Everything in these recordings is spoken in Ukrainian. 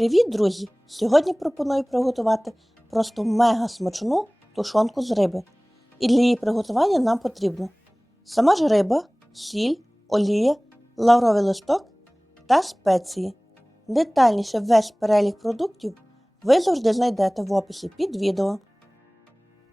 Привіт, друзі! Сьогодні пропоную приготувати просто мега смачну тушонку з риби. І для її приготування нам потрібно сама ж риба, сіль, олія, лавровий листок та спеції. Детальніше весь перелік продуктів ви завжди знайдете в описі під відео.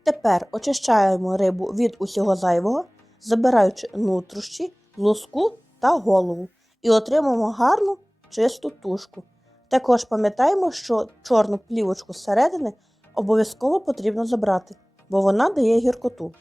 Тепер очищаємо рибу від усього зайвого, забираючи нутрощі, луску та голову, і отримаємо гарну чисту тушку. Також пам'ятаємо, що чорну плівочку зсередини обов'язково потрібно забрати, бо вона дає гіркоту.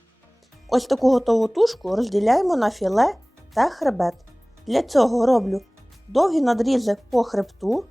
Ось таку готову тушку розділяємо на філе та хребет. Для цього роблю довгі надрізи по хребту,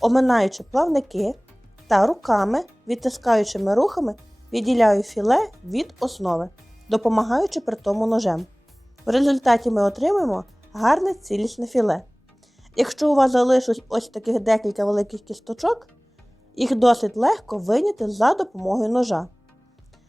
оминаючи плавники та руками, відтискаючими рухами, відділяю філе від основи, допомагаючи при тому ножем. В результаті ми отримаємо гарне цілісне філе. Якщо у вас залишилось ось таких декілька великих кісточок, їх досить легко виняти за допомогою ножа.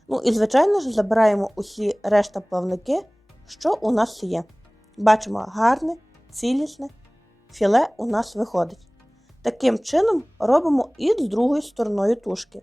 Ну і, звичайно ж, забираємо усі решта плавники, що у нас є. Бачимо гарне, цілісне філе у нас виходить. Таким чином робимо і з другою стороною тушки.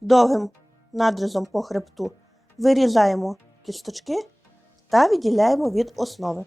Довгим надрізом по хребту вирізаємо кісточки та відділяємо від основи.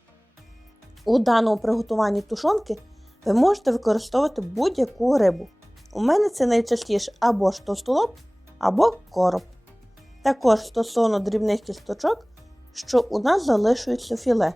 У даному приготуванні тушонки ви можете використовувати будь-яку рибу. У мене це найчастіше або ж товстолоб, або короб. Також стосовно дрібних кісточок, що у нас залишується філе.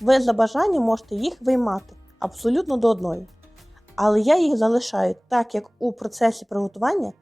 Ви за бажанням можете їх виймати абсолютно до одної. Але я їх залишаю так, як у процесі приготування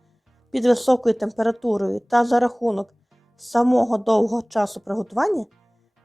під високою температурою та за рахунок самого довгого часу приготування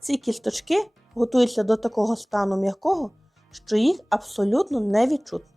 ці кісточки готуються до такого стану м'якого, що їх абсолютно не відчутно.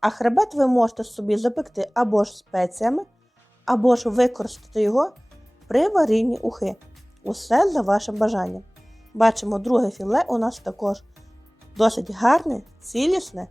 А хребет ви можете собі запекти або ж спеціями, або ж використати його при варінні ухи. Усе за вашим бажанням. Бачимо, друге філе у нас також досить гарне, цілісне.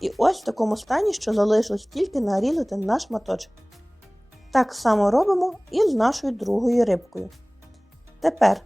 І ось в такому стані, що залишилось тільки нарізати на шматочок. Так само робимо і з нашою другою рибкою. Тепер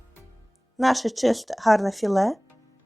наше чисте гарне філе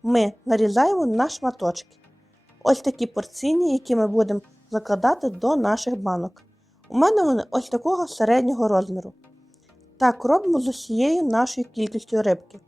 ми нарізаємо на шматочки. Ось такі порційні, які ми будемо закладати до наших банок. У мене вони ось такого середнього розміру. Так робимо з усією нашою кількістю рибки.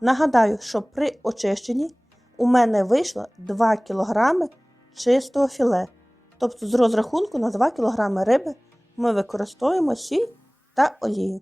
Нагадаю, що при очищенні у мене вийшло 2 кг чистого філе. Тобто з розрахунку на 2 кг риби ми використовуємо сіль та олію.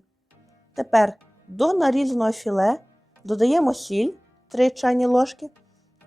Тепер до нарізаного філе додаємо сіль 3 чайні ложки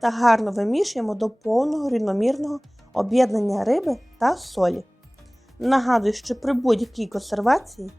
та гарно вимішуємо до повного рівномірного об'єднання риби та солі. Нагадую, що при будь-якій консервації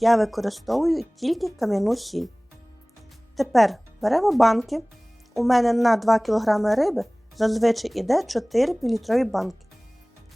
я використовую тільки кам'яну сіль. Тепер беремо банки. У мене на 2 кг риби зазвичай іде 4 півлітрові банки.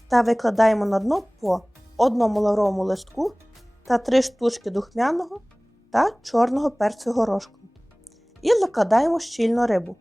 Та викладаємо на дно по одному лавровому листку та 3 штучки духмяного та чорного перцю горошку. І закладаємо щільно рибу.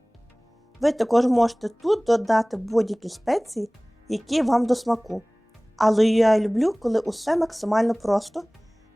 Ви також можете тут додати будь-які спеції, які вам до смаку. Але я люблю, коли усе максимально просто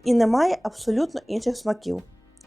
і немає абсолютно інших смаків.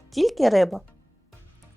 Тільки риба.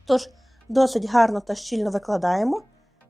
Тож, досить гарно та щільно викладаємо,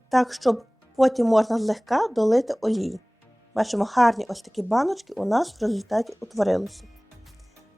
так, щоб потім можна злегка долити олії. Бачимо, гарні ось такі баночки у нас в результаті утворилися.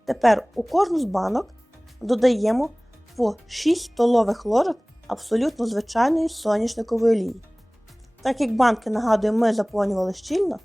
Тепер у кожну з банок додаємо по 6 столових ложок абсолютно звичайної соняшникової олії. Так як банки, нагадую, ми заповнювали щільно,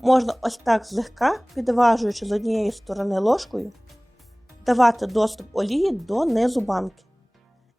можна ось так злегка, підважуючи з однієї сторони ложкою, давати доступ олії до низу банки.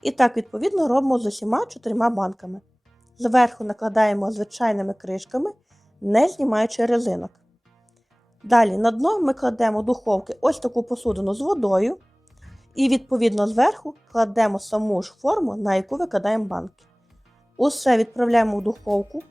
І так, відповідно, робимо з усіма чотирма банками. Зверху накладаємо звичайними кришками, не знімаючи резинок. Далі на дно ми кладемо духовки ось таку посудину з водою. І, відповідно, зверху кладемо саму ж форму, на яку викладаємо банки. Усе відправляємо в духовку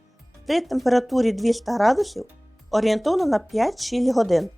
при температурі 200 градусів орієнтовно на 5-6 годин.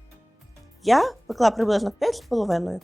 Я пекла приблизно 5,5.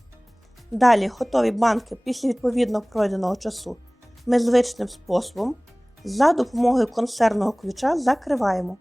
Далі готові банки після відповідно пройденого часу ми звичним способом за допомогою консервного ключа закриваємо.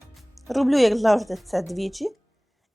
Роблю, як завжди, це двічі.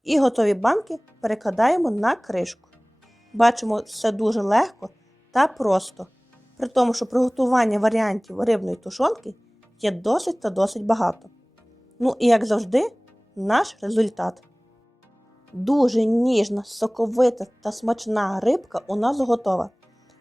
І готові банки перекладаємо на кришку. Бачимо, все дуже легко та просто. При тому, що приготування варіантів рибної тушонки є досить та досить багато. Ну і як завжди, наш результат. Дуже ніжна, соковита та смачна рибка у нас готова.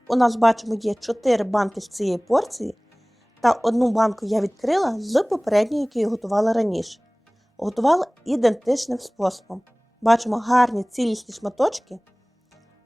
У нас, бачимо, є 4 банки з цієї порції, та одну банку я відкрила з попередньої, яку я готувала раніше. Готувала ідентичним способом. Бачимо гарні цілісні шматочки.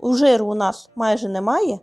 Жиру у нас майже немає,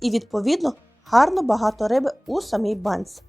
і, відповідно, гарно багато риби у самій банці.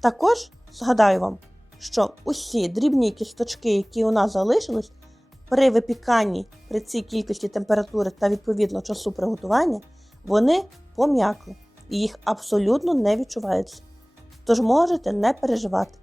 Також згадаю вам, що усі дрібні кісточки, які у нас залишились, при випіканні при цій кількості температури та відповідно часу приготування, вони пом'якли і їх абсолютно не відчувається. Тож можете не переживати.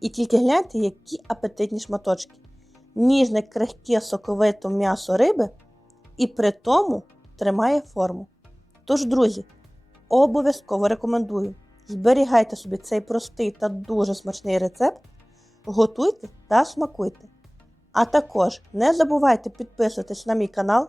І тільки гляньте, які апетитні шматочки. Ніжне, крихке, соковите м'ясо риби і при тому тримає форму. Тож, друзі, обов'язково рекомендую. Зберігайте собі цей простий та дуже смачний рецепт, готуйте та смакуйте. А також не забувайте підписуватись на мій канал,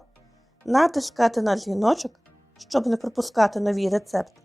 натискати на дзвіночок, щоб не пропускати нові рецепти,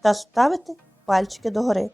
та ставити пальчики догори.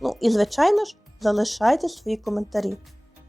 Ну і, звичайно ж, залишайте свої коментарі.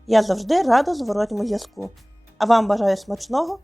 Я завжди рада зворотньому зв'язку. А вам бажаю смачного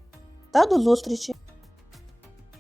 та до зустрічі!